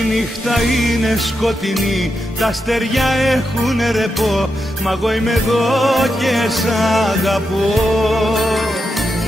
Η νύχτα είναι σκοτεινή, τα αστεριά έχουν ρεπό Μα εγώ είμαι εδώ και σ' αγαπώ.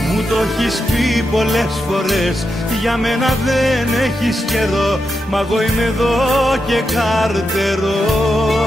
Μου το έχεις πει πολλές φορές, για μένα δεν έχεις καιρό. Μα εγώ είμαι εδώ και καρτερώ.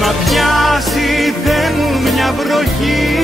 Να πιάσει δεν μου μια βροχή,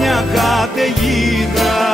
μια καταιγίδα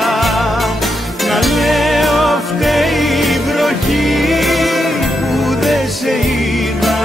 η βροχή που δεν σε είδα.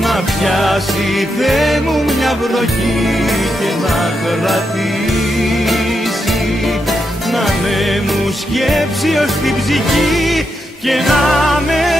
Να πιάσει Θεέ μου μια βροχή και να κρατήσει. Να με μου σκέψει ως την ψυχή και να με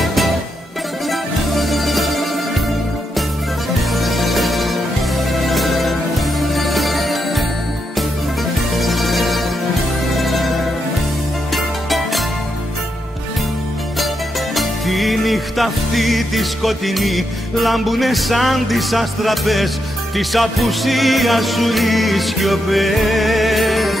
Τη νύχτα αυτή τη σκοτεινή λάμπουνε σαν τις αστραπές. Της απουσίας σου οι σιωπές.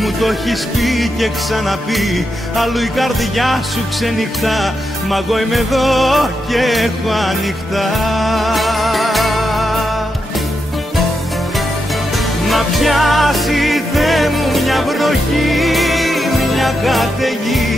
Μου το έχεις πει και ξαναπεί αλλού η καρδιά σου ξενυχτά. Μα εγώ είμαι εδώ και έχω ανοιχτά. Να πιάσει Θεέ μου μια βροχή, μια καταιγίδα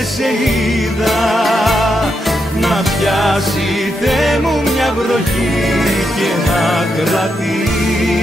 δεν σε είδα να πιάσει Θεέ μου μια βροχή και να κρατήσει.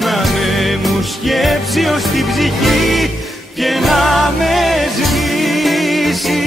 Να με μου σκέψει ως την ψυχή και να με σβήσει.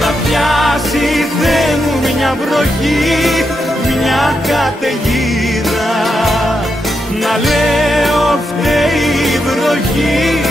Να πιάσει Θεέ μου μια βροχή μια καταιγίδα. Να λέω φταίει η βροχή που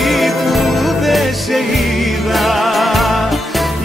δεν σε είδα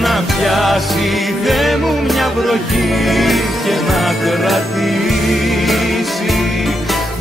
να πιάσει δε μου μια βροχή και να κρατήσει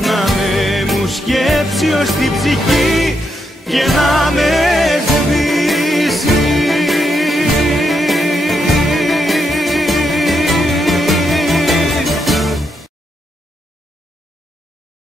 να με μου σκέψει ως την ψυχή και να με